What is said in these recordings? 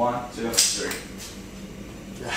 One, two, three. Yeah.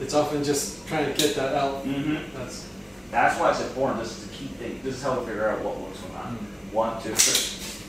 It's often just trying to get that out. Mm-hmm. That's That's why it's important. This is the key thing. This is how we figure out what works or not. Mm. One, two, three.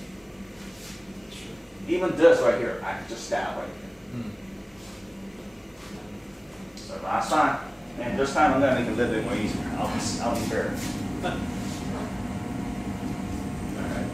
Even this right here, I can just stab right here. mm. So last time, and this time I'm gonna make it a little bit more easier. I'll be, I'll be fair. Alright.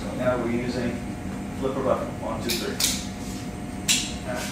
So now we're using flipper button. One, two, three. Alright.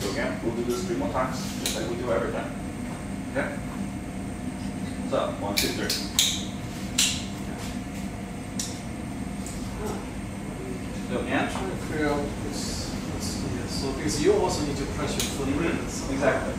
So again, we'll do this three more times, just like we do every time. Okay? So, one, two, three. So I'm again. trying to figure out what's, what's yeah, so because you also need to press your foot Mhm, in Exactly.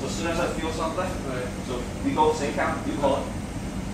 So as soon as I feel something, Right. So we go same count, you call it,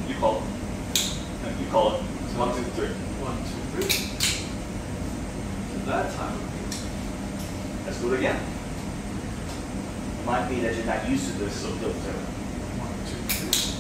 you call it, you call it, one, two, three. One, two, three. That time would Let's do it again. It might be that you're not used to this, so do it. one, two, three.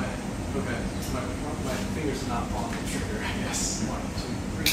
I, okay, my, my finger's not on the trigger, I guess. One, two, three.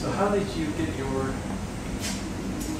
So how did you get your,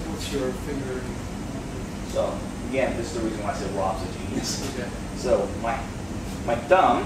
what's your finger? So again, this is the reason why I said Rob's a genius. Okay. So my, my thumb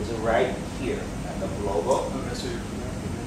is it right here at the logo. Okay, so.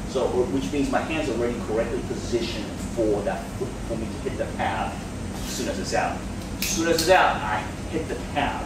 So, which means my hands are already correctly positioned for that, for me to hit the pad as soon as it's out. As soon as it's out, I hit the pad.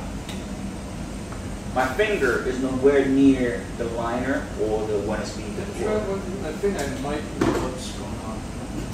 My finger is nowhere near the liner or the one it's being deployed. I think I might know what's going on.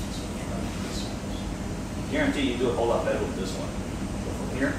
So try this one. Guarantee you do a whole lot better with this one. So from here,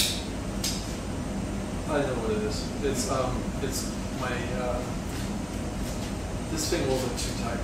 I know what it is. It's um, it's my uh, this thing wasn't too tight.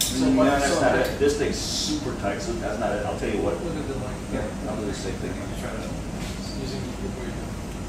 So no, what- that's so not it. This thing's super tight, so that's not it. I'll tell you what. Look at the like. Here, I'll do the same thing. Let me try that. Using.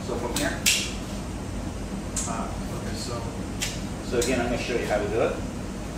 So from here, Ah, okay, so So again, I'm gonna show you how to do it.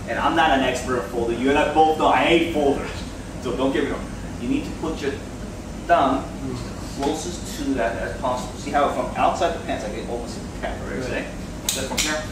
And I'm not an expert at folding. You and I both know I hate folders. So don't get me wrong. You need to put your thumb closest to that as possible. See how from outside the pants I get almost in the cap, right? Right. From here,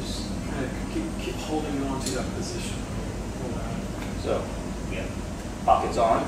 just kind of keep keep holding on to that position. So again, pockets on.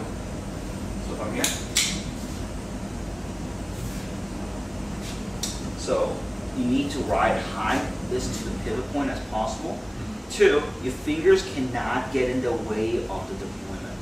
So from here. So you need to ride high this to the pivot point as possible. Two, your fingers cannot get in the way of the deployment.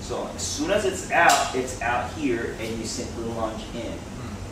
So as soon as it's out, it's out here and you simply lunge in.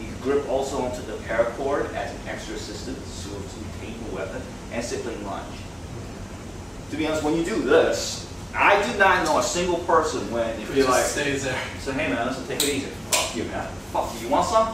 You grip also onto the paracord as an extra assistance so to retain the weapon and simply lunge. To be honest, when you do this, I do not know a single person when if you're like, stays there. so hey man, listen, take it easy. Fuck you man. Fuck you. You want some?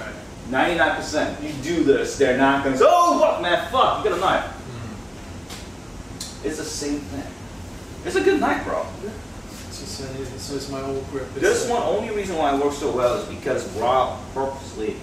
Right. 99%. You do this, they're not gonna say, oh fuck man, fuck, you got a knife. Mm-hmm. It's the same thing. It's a good knife, bro. Just uh, so it's my old grip. It's, This one, only reason why it works so well is because Rob purposely,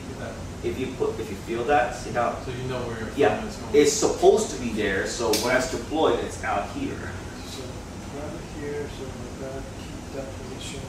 if you put, if you feel that, see how, So you know where your yeah, thumb is going. it's supposed to be there, so when it's deployed, it's out here. So grab it here, so that, keep that position.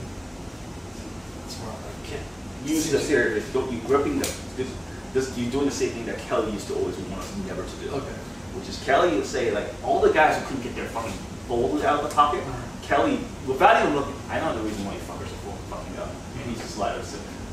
That's where I can't. Use see this it. here, if you- you're gripping the, this, this, you're doing the same thing that Kelly used to always want us never to do. Okay. Which is Kelly would say, like, all the guys who couldn't get their fucking folders out of the pocket, Kelly, without even looking, I know the reason why you fuckers are fucking up. And he's just like,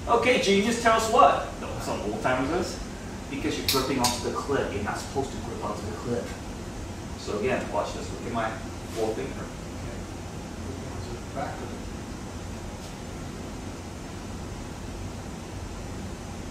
okay, genius, tell us what. No, some old timers is. Because you're gripping onto the clip. You're not supposed to grip onto the clip. So again, watch this. Look at my forefinger. Okay.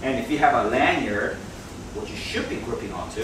And if you have a lanyard, what you should be gripping onto,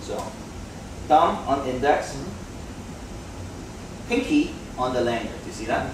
so thumb on index, mm-hmm. Pinky on the lanyard. Do you see that?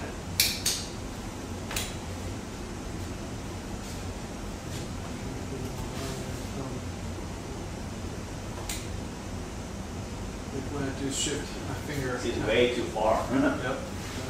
When I do shift my finger. It's way too far. Yep. So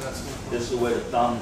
that's my This is where the thumb.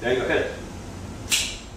There you go, hit it.